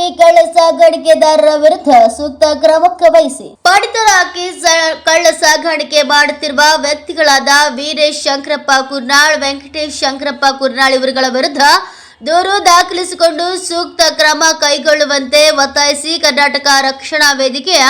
ಹಾಕಿ ಕಳ್ಳ ಸಾಗಾಣಿಕೆದಾರರ ವಿರುದ್ಧ ಸೂಕ್ತ ಕ್ರಮಕ್ಕೆ ವಹಿಸಿ ಪಡಿತರ ಹಾಕಿ ಕಳ್ಳ ಸಾಗಾಣಿಕೆ ಮಾಡುತ್ತಿರುವ ವ್ಯಕ್ತಿಗಳಾದ ವೀರೇಶ್ ಶಂಕರಪ್ಪ ಕುರ್ನಾಳ್, ವೆಂಕಟೇಶ್ ಶಂಕರಪ್ಪ ಕುರ್ನಾಳ್ ಇವರುಗಳ ವಿರುದ್ಧ ದೂರು ದಾಖಲಿಸಿಕೊಂಡು ಸೂಕ್ತ ಕ್ರಮ ಕೈಗೊಳ್ಳುವಂತೆ ಒತ್ತಾಯಿಸಿ ಕರ್ನಾಟಕ ರಕ್ಷಣಾ ವೇದಿಕೆಯ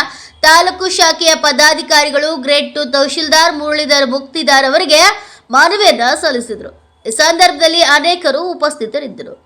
ತಾಲೂಕು ಶಾಖೆಯ ಪದಾಧಿಕಾರಿಗಳು ಗ್ರೇಡ್ ಟು ತಹಶೀಲ್ದಾರ್ ಮುರಳೀಧರ್ ಮುಕ್ತಿದಾರ್ ಅವರಿಗೆ ಮನವಿಯನ್ನ ಸಲ್ಲಿಸಿದರು. ಈ ಸಂದರ್ಭದಲ್ಲಿ ಅನೇಕರು ಉಪಸ್ಥಿತರಿದ್ದರು.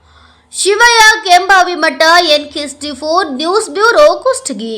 Shivayya Kembavi Math N K four news bureau Kushtagi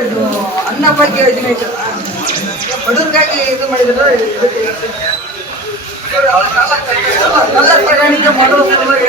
ಇದು ಅನ್ನ ಭಾಗ್ಯ ಬಡವರಿಗಾಗಿ ಇದು ಮಾಡಿದ್ರು ಮಾಡೋ ಸಲುವಾಗಿ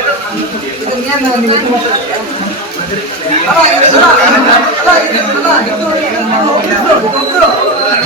ಇದನ್ನೇನು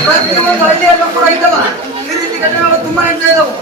ಪ್ರತಿಯೊಂದು ಹಳ್ಳಿಯಲ್ಲೂ ಕೂಡ ಐತಲ್ಲ ಈ ರೀತಿ ಘಟನೆಗಳು ತುಂಬಾ ನಡೀತಾ ಇದಾವೆ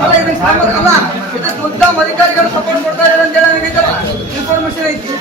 ಅಲ್ಲ ಇದಕ್ಕೆ ಅಧಿಕಾರಿಗಳು ಸಪೋರ್ಟ್ ಕೊಡ್ತಾ ಇದ್ದಾರೆ ಅಂತ ಹೇಳಿ ನನಗೈತಲ್ಲ ಐತಲ್ಲ ಇನ್ಫಾರ್ಮೇಶನ್ ಐತಿ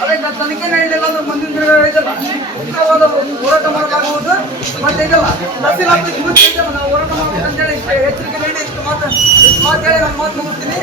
ಅದಕ್ಕೆ ತನಿಖೆ ನಡೆಯಲಿಲ್ಲ ಅಂದ್ರೆ ಮುಂದಿನ ದಿನಗಳು ಐತಲ್ಲ ಉತ್ತಮವಾದ ಹೋರಾಟ ಮಾಡಲಾಗುವುದು ಮತ್ತೆ ಇದಲ್ಲ ತಹಸೀಲ್ ಆಫೀಸ್ ಮುಗಿಸ್ತೈತಲ್ಲ ನಾವು ಹೋರಾಟ ಮಾಡ್ಬೇಕು ಅಂತ ಹೇಳಿ ಎಚ್ಚರಿಕೆ ನೀಡಿ ಇಷ್ಟು ಮಾತು ಮಾತು ಹೇಳಿ ನಾನು ಮಾತು ಮುಗಿಸ್ತೀನಿ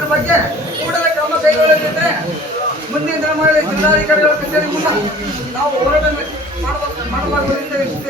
ಇದ್ರ ಬಗ್ಗೆ ಕೂಡಲೇ ಕ್ರಮ ಕೈಗೊಳ್ಳದಿದ್ರೆ ಮುಂದಿನ ದಿನಮಾನಗಳಲ್ಲಿ ಜಿಲ್ಲಾಧಿಕಾರಿಗಳ ಕಚೇರಿ ಮುನ್ನ ನಾವು ಹೋರಾಟ ಮಾಡಬಾರ್ದು ಇಷ್ಟು